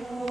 Oh.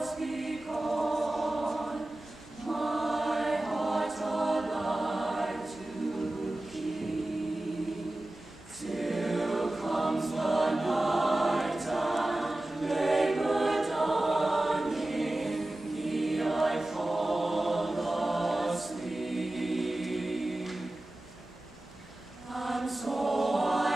Let's be.